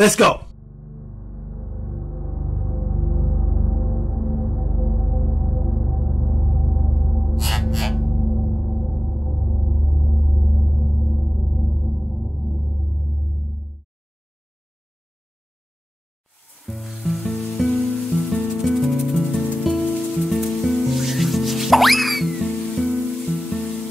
Let's go.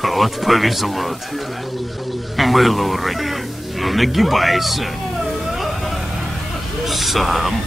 Вот повезло. Мыло уронил. Ну, нагибайся. Сам.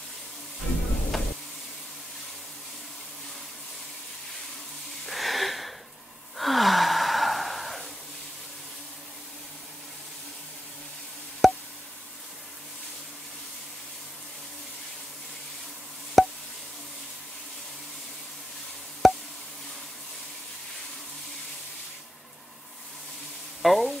Oh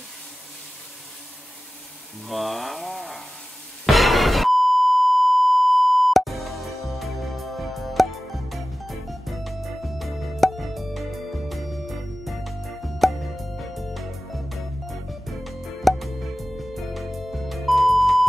my.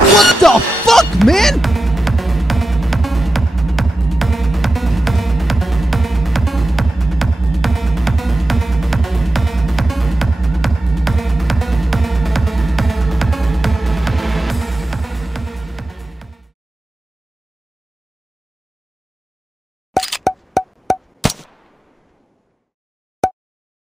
What the fuck, man?